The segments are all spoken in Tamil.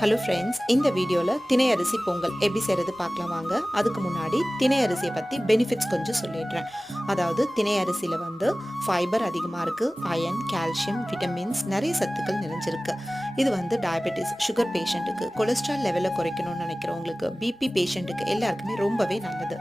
ஹலோ ஃப்ரெண்ட்ஸ் இந்த வீடியோவில் திணை அரிசி பொங்கல் எப்படி செய்கிறது பார்க்கலாம் வாங்க. அதுக்கு முன்னாடி திணை அரிசியை பற்றி பெனிஃபிட்ஸ் கொஞ்சம் சொல்லிடுறேன். அதாவது திணை அரிசியில் வந்து ஃபைபர் அதிகமாக இருக்குது அயன் கால்சியம் விட்டமின்ஸ் நிறைய சத்துக்கள் நிறைஞ்சிருக்கு. இது வந்து டயபெட்டிஸ் சுகர் பேஷண்ட்டுக்கு கொலஸ்ட்ரால் லெவலில் குறைக்கணும்னு நினைக்கிறவங்களுக்கு பிபி பேஷண்ட்டுக்கு எல்லாருக்குமே ரொம்பவே நல்லது.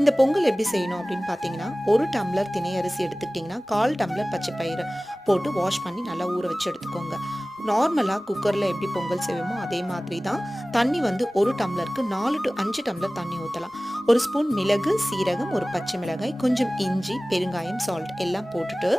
இந்த பொங்கல் எப்படி செய்யணும் அப்படின்னு பார்த்தீங்கன்னா ஒரு டம்ளர் திணை அரிசி எடுத்துக்கிட்டிங்கன்னா கால் டம்ளர் பச்சை பயிறு போட்டு வாஷ் பண்ணி நல்லா ஊற வச்சு எடுத்துக்கோங்க. நார்மலாக குக்கரில் எப்படி பொங்கல் செய்வோமோ அதே மாதிரி தான் தண்ணி வந்து ஒரு டம்ளருக்கு நாலு டு அஞ்சு டம்ளர் தண்ணி ஊற்றலாம் ஒரு ஸ்பூன் மிளகு சீரகம் ஒரு பச்சை மிளகாய் கொஞ்சம் இஞ்சி பெருங்காயம் சால்ட் எல்லாம் போட்டுட்டு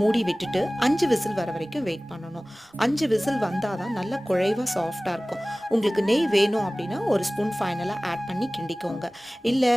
மூடி விட்டுட்டு அஞ்சு விசில் வர வரைக்கும் வெயிட் பண்ணணும். அஞ்சு விசில் வந்தால் தான் நல்லா குழைவாக சாஃப்டாக இருக்கும். உங்களுக்கு நெய் வேணும் அப்படின்னா ஒரு ஸ்பூன் ஃபைனலாக ஆட் பண்ணி கிண்டிக்கோங்க. இல்லை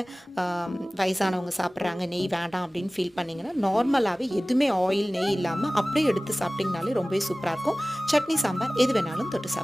வயசானவங்க சாப்பிட்றாங்க நெய் வேண்டாம் அப்படின்னு ஃபீல் பண்ணிங்கன்னா நார்மலாகவே எதுவுமே ஆயில் நெய் இல்லாமல் அப்படியே எடுத்து சாப்பிட்டிங்கனாலே ரொம்பவே சூப்பராக இருக்கும். சட்னி சாம்பார் எது வேணாலும் தொட்டு சாப்பிட்டு